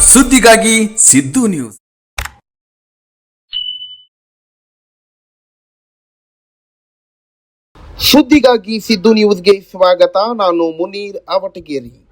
ಸುದ್ದಿಗಾಗಿ ಸಿದ್ದು ನ್ಯೂಸ್. ಸುದ್ದಿಗಾಗಿ ಸಿದ್ದು ನ್ಯೂಸ್ಗೆ ಸ್ವಾಗತ. ನಾನು ಮುನೀರ್ ಅವಟಗೇರಿ.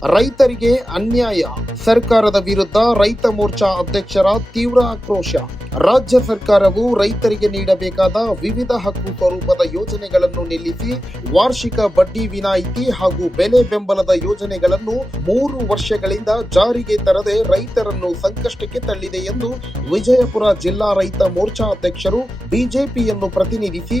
ರೈತರಿಗೆ ಅನ್ಯಾಯ. ಸರ್ಕಾರದ ವಿರುದ್ಧ ರೈತ ಮೋರ್ಚಾ ಅಧ್ಯಕ್ಷರ ತೀವ್ರ ಆಕ್ರೋಶ. ರಾಜ್ಯ ಸರ್ಕಾರವು ರೈತರಿಗೆ ನೀಡಬೇಕಾದ ವಿವಿಧ ಹಕ್ಕು ಸ್ವರೂಪದ ಯೋಜನೆಗಳನ್ನು ನಿಲ್ಲಿಸಿ ವಾರ್ಷಿಕ ಬಡ್ಡಿ ವಿನಾಯಿತಿ ಹಾಗೂ ಬೆಲೆ ಬೆಂಬಲದ ಯೋಜನೆಗಳನ್ನು ಮೂರು ವರ್ಷಗಳಿಂದ ಜಾರಿಗೆ ತರದೆ ರೈತರನ್ನು ಸಂಕಷ್ಟಕ್ಕೆ ತಳ್ಳಿದೆ ಎಂದು ವಿಜಯಪುರ ಜಿಲ್ಲಾ ರೈತ ಮೋರ್ಚಾ ಅಧ್ಯಕ್ಷರು ಬಿಜೆಪಿಯನ್ನು ಪ್ರತಿನಿಧಿಸಿ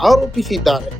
ಆರೋಪಿಸಿದ್ದಾರೆ.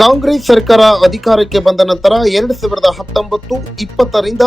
ಕಾಂಗ್ರೆಸ್ ಸರ್ಕಾರ ಅಧಿಕಾರಕ್ಕೆ ಬಂದ ನಂತರ ಎರಡ್ ಸಾವಿರದ ಹತ್ತೊಂಬತ್ತು ಇಪ್ಪತ್ತರಿಂದ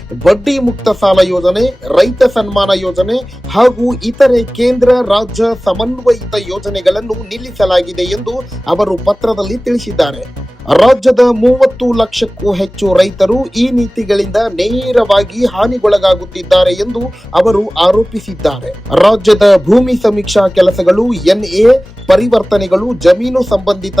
ಬಡ್ಡಿ ಮುಕ್ತ ಸಾಲ ಯೋಜನೆ, ರೈತ ಸನ್ಮಾನ ಯೋಜನೆ ಹಾಗೂ ಇತರೆ ಕೇಂದ್ರ, ರಾಜ್ಯ ಸಮನ್ವಯಿತ ಯೋಜನೆಗಳನ್ನು ನಿಲ್ಲಿಸಲಾಗಿದೆ ಎಂದು ಅವರು ಪತ್ರದಲ್ಲಿ ತಿಳಿಸಿದ್ದಾರೆ. ರಾಜ್ಯದ ಮೂವತ್ತು ಲಕ್ಷಕ್ಕೂ ಹೆಚ್ಚು ರೈತರು ಈ ನೀತಿಗಳಿಂದ ನೇರವಾಗಿ ಹಾನಿಗೊಳಗಾಗುತ್ತಿದ್ದಾರೆ ಎಂದು ಅವರು ಆರೋಪಿಸಿದ್ದಾರೆ. ರಾಜ್ಯದ ಭೂಮಿ ಸಮೀಕ್ಷಾ ಕೆಲಸಗಳು, ಎನ್ಎ ಪರಿವರ್ತನೆಗಳು, ಜಮೀನು ಸಂಬಂಧಿತ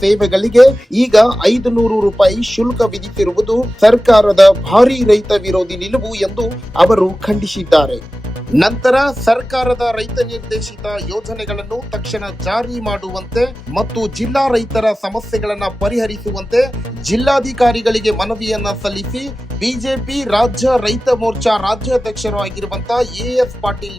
ಸೇವೆಗಳಿಗೆ ಈಗ ಐದು ನೂರು ರೂಪಾಯಿ ಶುಲ್ಕ ವಿಧಿಸಿರುವುದು ಸರ್ಕಾರದ ಭಾರಿ ರೈತ ವಿರೋಧಿ ನಿಲುವು ಎಂದು ಅವರು ಖಂಡಿಸಿದ್ದಾರೆ. ನಂತರ ಸರ್ಕಾರದ ರೈತ ನಿರ್ದೇಶಿತ ಯೋಜನೆಗಳನ್ನು ತಕ್ಷಣ ಜಾರಿ ಮಾಡುವಂತೆ ಮತ್ತು ಜಿಲ್ಲಾ ರೈತರ ಸಮಸ್ಯೆಗಳನ್ನು ಪರಿಹರಿಸುವಂತೆ ಜಿಲ್ಲಾಧಿಕಾರಿಗಳಿಗೆ ಮನವಿಯನ್ನ ಸಲ್ಲಿಸಿ ಬಿಜೆಪಿ ರಾಜ್ಯ ರೈತ ಮೋರ್ಚಾ ರಾಜ್ಯಾಧ್ಯಕ್ಷರು ಆಗಿರುವಂತಹ ಎಎಸ್ ಪಾಟೀಲ್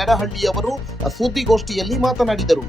ನಡಹಳ್ಳಿ ಅವರು ಸುದ್ದಿಗೋಷ್ಠಿಯಲ್ಲಿ ಮಾತನಾಡಿದರು.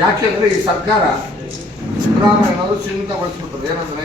ಯಾಕೆಂದ್ರೆ ಈ ಸರ್ಕಾರ ಸಿದ್ದರಾಮಯ್ಯನವರು ಸೀಮಿತಗೊಳಿಸ್ಬಿಟ್ರು. ಏನಂದ್ರೆ,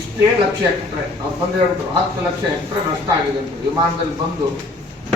ಇಷ್ಟೇ ಲಕ್ಷ ಹೆಕ್ಟ್ರೆ ಅವ್ರು ಬಂದು ಹೇಳ್ಬಿಟ್ರು, ಹತ್ತು ಲಕ್ಷ ಹೆಕ್ಟ್ರೆ ನಷ್ಟ ಆಗಿದೆ ಅಂತ. ವಿಮಾನದಲ್ಲಿ ಬಂದು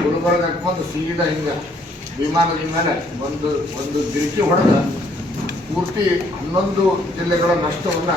ಗುಲ್ಬರ್ಗಕ್ಕೆ ಬಂದು ಸೀದಾ ಹಿಂಗ ವಿಮಾನದ ಮೇಲೆ ಒಂದು ಒಂದು ಗಿರಿಕಿ ಹೊಡೆದ, ಪೂರ್ತಿ ಹನ್ನೊಂದು ಜಿಲ್ಲೆಗಳ ನಷ್ಟವನ್ನ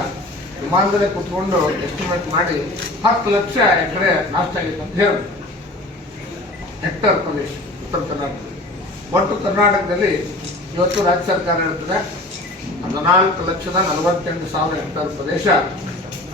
ವಿಮಾನದಲ್ಲೇ ಕುತ್ಕೊಂಡು ಎಸ್ಟಿಮೇಟ್ ಮಾಡಿ ಹತ್ತು ಲಕ್ಷ ಎಕರೆ ನಷ್ಟ ಆಗಿದೆ ಅಂತ ಹೇಳಿದ್ರು ಹೆಕ್ಟರ್ ಪ್ರದೇಶ, ಉತ್ತರ ಕರ್ನಾಟಕದಲ್ಲಿ ಒಟ್ಟು ಕರ್ನಾಟಕದಲ್ಲಿ ಇವತ್ತು ರಾಜ್ಯ ಸರ್ಕಾರ ಹೇಳ್ತದೆ ಹದಿನಾಲ್ಕು ಲಕ್ಷದ ನಲವತ್ತೆಂಟು ಸಾವಿರ ಹೆಕ್ಟರ್ ಪ್ರದೇಶ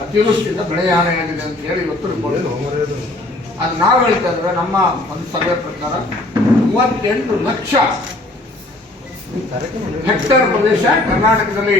ಅತಿವೃಷ್ಟಿಯಿಂದ ಬೆಳೆ ಹಾನಿಯಾಗಿದೆ ಅಂತ ಹೇಳಿ ಇವತ್ತು ರಿಪೋರ್ಟ್ ಅದು ನಾವು ಹೇಳ್ತಾ ಇದ್ರೆ ನಮ್ಮ ಒಂದು ಸರ್ವೆ ಪ್ರಕಾರ ಮೂವತ್ತೆಂಟು ಲಕ್ಷ ಹೆಕ್ಟರ್ ಪ್ರದೇಶ ಕರ್ನಾಟಕದಲ್ಲಿ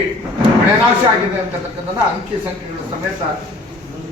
ಬೆಳೆನಾಶ ಆಗಿದೆ ಅಂತಕ್ಕಂಥದ್ದನ್ನ ಅಂಕಿ ಸಂಖ್ಯೆಗಳ ಸಮೇತ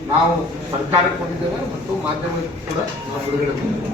ನಾವು ಸರ್ಕಾರಕ್ಕೆ ಕೊಟ್ಟಿದ್ದೇವೆ ಮತ್ತು ಮಾಧ್ಯಮಕ್ಕೆ ಕೂಡ ನಾವು ಬಿಡುಗಡೆ ಮಾಡಿದ್ದೇವೆ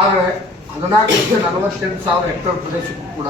ಆದರೆ ಹದಿನಾಲ್ಕು ಲಕ್ಷ ನಲವತ್ತೆಂಟು ಸಾವಿರ ಹೆಕ್ಟರ್ ಪ್ರದೇಶಕ್ಕೂ ಕೂಡ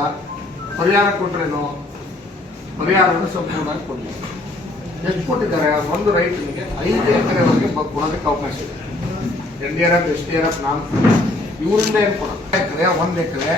ಪರಿಹಾರ ಕೊಟ್ರೇನು? ಪರಿಹಾರವನ್ನು ಸಂಪೂರ್ಣವಾಗಿ ಕೊಡಲಿ. ಎಷ್ಟು ಕೊಟ್ಟಿದ್ದಾರೆ, ಒಂದು ರೈತನಿಗೆ ಐದು ಎಕರೆವರೆಗೆ ಕೊಡೋದಕ್ಕೆ ಅವಕಾಶ ಇದೆ. N D R F S D R F ಇವರಿಂದ ಏನು ಕೊಡೋದು? ಎಕರೆ, ಒಂದು ಎಕರೆ,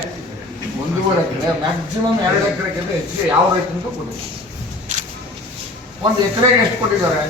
ಒಂದೂವರೆ ಎಕರೆ ಮ್ಯಾಕ್ಸಿಮಮ್ ಎರಡು ಎಕರೆಗಿಂತ ಹೆಚ್ಚಿಗೆ ಯಾವ ರೈತನಿಗೂ ಕೊಡಿ ಒಂದು ಎಕರೆಗೆ ಎಷ್ಟು ಕೊಟ್ಟಿದ್ದಾರೆ?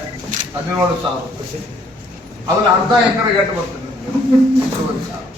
ಹದಿನೇಳು ಸಾವಿರ. ಅದ್ರಲ್ಲಿ ಅರ್ಧ ಎಕರೆಗೆ ಎಷ್ಟು ಬರ್ತದೆ? ಸಾವಿರ.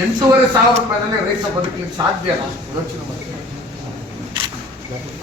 ಎಂಟೂವರೆ ಸಾವಿರ ರೂಪಾಯಿನಲ್ಲಿ ರೈತ ಬದುಕಲಿಕ್ಕೆ ಅಲ್ಲ? ಯೋಚನೆ ಮಾಡಿ.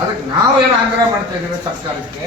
ಅದಕ್ಕೆ ನಾವೇನು ಆಗ್ರಹ ಮಾಡ್ತಾ ಇದ್ದೀವಿ ಸರ್ಕಾರಕ್ಕೆ?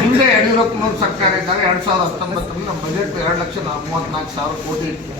ಹಿಂದೆ ಯಡಿಯೂರಪ್ಪನವ್ರ ಸರ್ಕಾರ ಇದ್ದಾಗ ಎರಡ್ ಸಾವಿರದ ಹತ್ತೊಂಬತ್ತರಲ್ಲಿ ನಮ್ಮ ಬಜೆಟ್ ಎರಡು ಲಕ್ಷ ಮೂವತ್ನಾಲ್ಕು ಸಾವಿರ ಕೋಟಿ ಇತ್ತು.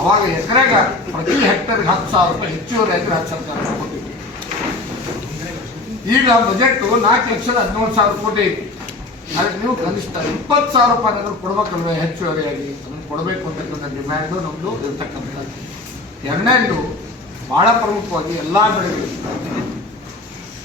ಅವಾಗ ಎಕರೆಗ ಪ್ರತಿ ಹೆಕ್ಟರ್ಗೆ ಹತ್ತು ಸಾವಿರ ರೂಪಾಯಿ, ಹೆಚ್ಚುವರಿ ಎಕರೆ ಹತ್ತು ಸರ್ಕಾರ ಕೋಟಿ ಈಗ ಬಜೆಟ್ ನಾಲ್ಕು ಲಕ್ಷದ ಹದಿನೇಳು ಸಾವಿರ ಕೋಟಿ ಐತಿ ಅದಕ್ಕೆ ನೀವು ಕನಿಷ್ಠ ಇಪ್ಪತ್ತು ಸಾವಿರ ರೂಪಾಯಿ ಏನಾದ್ರು ಕೊಡ್ಬೇಕಲ್ವೇ ಹೆಚ್ಚುವರಿಯಾಗಿ ಅದನ್ನು ಕೊಡಬೇಕು ಅಂತಕ್ಕಂಥ ಡಿಮ್ಯಾಂಡು ನಮ್ದು ಇರ್ತಕ್ಕಂಥದ್ದು. ಎರಡನೇದು ಬಹಳ ಪ್ರಮುಖವಾಗಿ ಎಲ್ಲಾ ಬೆಳೆಗಳು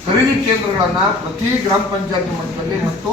ಖರೀದಿ ಕೇಂದ್ರಗಳನ್ನು ಪ್ರತಿ ಗ್ರಾಮ ಪಂಚಾಯತ್ ಮಟ್ಟದಲ್ಲಿ ಮತ್ತು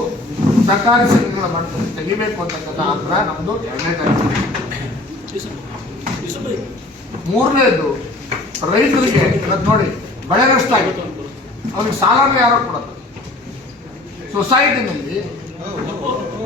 ಸರ್ಕಾರಿ ಸಂಘಗಳ ಮಟ್ಟದಲ್ಲಿ ತೆಗಿಬೇಕು ಅಂತಕ್ಕಂಥ ಆಗ್ರಹ ನಮ್ದು ಎರಡನೇ ಮೂರನೇದು ರೈತರಿಗೆ, ಇವತ್ತು ನೋಡಿ ಬೆಳೆ ನಷ್ಟ ಆಗಿತ್ತು ಅವ್ರಿಗೆ ಸಾಲನೇ ಯಾರೋ ಕೊಡೋದು ಸೊಸೈಟಿನಲ್ಲಿ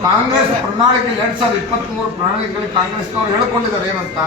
ಕಾಂಗ್ರೆಸ್ ಪ್ರಣಾಳಿಕೆ ಎರಡ್ ಸಾವಿರದ ಇಪ್ಪತ್ತ್ ಮೂರು ಪ್ರಣಾಳಿಕೆಯಲ್ಲಿ ಕಾಂಗ್ರೆಸ್ನವರು ಹೇಳ್ಕೊಂಡಿದ್ದಾರೆ ಏನಂತ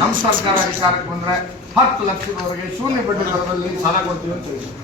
ನಮ್ಮ ಸರ್ಕಾರ ಅಧಿಕಾರಕ್ಕೆ ಬಂದ್ರೆ ಹತ್ತು ಲಕ್ಷದವರೆಗೆ ಶೂನ್ಯ ಬಡ್ಡಿ ದರದಲ್ಲಿ ಸಾಲ ಕೊಡ್ತೀವಿ ಅಂತ ಹೇಳಿದ್ರು.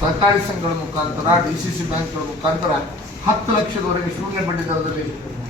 ಸಹಕಾರಿ ಸಂಘಗಳ ಮುಖಾಂತರ, ಡಿ ಸಿ ಸಿ ಬ್ಯಾಂಕ್ಗಳ ಮುಖಾಂತರ ಹತ್ತು ಲಕ್ಷದವರೆಗೆ ಶೂನ್ಯ ಬಡ್ಡಿ ದರದಲ್ಲಿ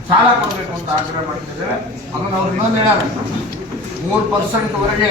ಸಾಲ ಕೊಡಬೇಕು ಅಂತ ಆಗ್ರಹ ಮಾಡ್ತಿದ್ದೇವೆ. ಅದನ್ನು ಅವ್ರು ಇನ್ನೊಂದು ಹೇಳ ಮೂರು ಪರ್ಸೆಂಟ್ ವರೆಗೆ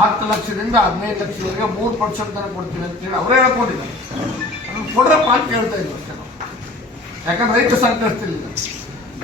ಹತ್ತು ಲಕ್ಷದಿಂದ ಹದಿನೈದು ಲಕ್ಷದವರೆಗೆ ಮೂರು ಪರ್ಸೆಂಟ್ ತನಕ ಕೊಡ್ತೀವಿ ಅಂತ ಹೇಳಿ ಅವರೇ ಹೇಳ್ಕೊಂಡಿದ್ದಾರೆ. ಅದನ್ನು ಕೊಡ್ರಪ್ಪ ಅಂತ ಹೇಳ್ತಾ ಇದ್ರು ಅಷ್ಟೇ ಯಾಕಂದ್ರೆ ರೈತ ಸಂಕಷ್ಟಿಲ್ಲ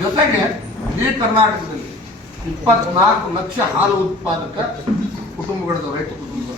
ಜೊತೆಗೆ ಇಡೀ ಕರ್ನಾಟಕದಲ್ಲಿ ಇಪ್ಪತ್ನಾಲ್ಕು ಲಕ್ಷ ಹಾಲು ಉತ್ಪಾದಕ ಕುಟುಂಬಗಳದ್ದು ರೈತ ಕುಟುಂಬಗಳು.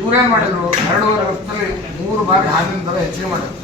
ಇವ್ರೇನ್ ಮಾಡಿದ್ರು? ಎರಡೂವರೆ ವರ್ಷದಲ್ಲಿ ಮೂರು ಬಾರಿ ಹಾಲಿನ ದರ ಹೆಚ್ಚಿಗೆ ಮಾಡಿದ್ರು.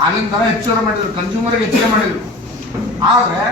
ಹಾಲಿನ ದರ ಹೆಚ್ಚುವರಿ ಮಾಡಿದ್ರು ಕನ್ಸ್ಯೂಮರ್ಗೆ ಹೆಚ್ಚಿಗೆ ಮಾಡಿದ್ರು. ಆದರೆ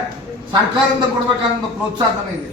ಸರ್ಕಾರದಿಂದ ಕೊಡಬೇಕಾದಂಥ ಪ್ರೋತ್ಸಾಹನ ಇದೆ.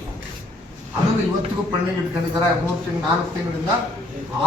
ಅದನ್ನು ಇವತ್ತಿಗೂ ಪೆಂಡಿಂಗ್ ಇಟ್ಕೊಂಡಿದ್ದಾರೆ. ಮೂರು ತಿಂಗಳು ನಾಲ್ಕು ತಿಂಗಳಿಂದ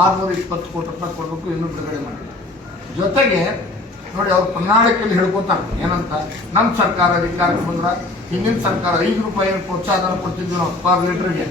ಆರುನೂರ ಇಪ್ಪತ್ತು ಕೋಟಿ ರೂಪಾಯಿ ಕೊಡಬೇಕು, ಇನ್ನೂ ಬಿಡುಗಡೆ ಮಾಡಿಲ್ಲ. ಜೊತೆಗೆ, ನೋಡಿ, ಅವ್ರು ಪ್ರಣಾಳಿಕೆಯಲ್ಲಿ ಹೇಳ್ಕೊತಾರೆ ಏನಂತ ನಮ್ಮ ಸರ್ಕಾರ ಅಧಿಕಾರಕ್ಕೆ ಬಂದ್ರೆ, ಹಿಂದಿನ ಸರ್ಕಾರ ಐದು ರೂಪಾಯಿ ಏನು ಪ್ರೋತ್ಸಾಹನ ಕೊಡ್ತಿದ್ವಿ ನಾವು, ಪರ್ ಲೀಟ್ರಿಗೆ.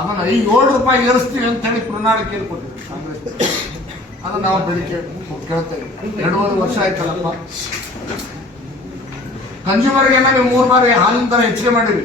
ಅದನ್ನ ಐದು ಏಳು ರೂಪಾಯಿ ಏರಿಸ್ತೀವಿ ಅಂತ ಹೇಳಿ ಪ್ರಣಾಳಿಕೆಯಲ್ಲಿ ಕೊಟ್ಟಿದ್ವಿ ಕಾಂಗ್ರೆಸ್. ಅದನ್ನು ನಾವು ಬೆಳಿಗ್ಗೆ ಕೇಳ್ತೇವೆ ಎರಡೂವರೆ ವರ್ಷ ಆಯ್ತಲ್ಲಪ್ಪ. ಕನ್ಸ್ಯೂಮರ್ಗೆ ನೀವು ಮೂರು ಬಾರಿ ಹಾಲಿನ ದರ ಹೆಚ್ಚಿಗೆ ಮಾಡಿರಿ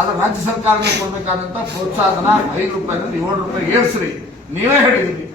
ಆದ್ರೆ ರಾಜ್ಯ ಸರ್ಕಾರಕ್ಕೆ ಕೊಡ್ಬೇಕಾದಂತ ಪ್ರೋತ್ಸಾಹನ ಐದು ರೂಪಾಯಿನಿಂದ ಏಳು ರೂಪಾಯಿ ಏರ್ಸ್ರಿ. ನೀವೇ ಹೇಳಿದ್ರಿ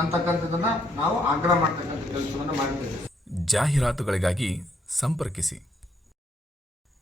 ಅಂತಕ್ಕಂಥದ್ದನ್ನ ನಾವು ಆಗ್ರಹ ಮಾಡ್ತಕ್ಕಂಥ ಕೆಲಸವನ್ನು ಮಾಡ್ತೇವೆ ಜಾಹೀರಾತುಗಳಿಗಾಗಿ ಸಂಪರ್ಕಿಸಿ.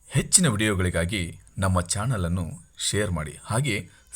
ಹೆಚ್ಚಿನ ವಿಡಿಯೋಗಳಿಗಾಗಿ ನಮ್ಮ ಚಾನಲನ್ನು ಶೇರ್ ಮಾಡಿ, ಹಾಗೆ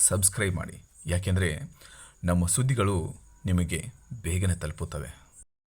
ಸಬ್ಸ್ಕ್ರೈಬ್ ಮಾಡಿ. ಯಾಕೆಂದರೆ ನಮ್ಮ ಸುದ್ದಿಗಳು ನಿಮಗೆ ಬೇಗನೆ ತಲುಪುತ್ತವೆ.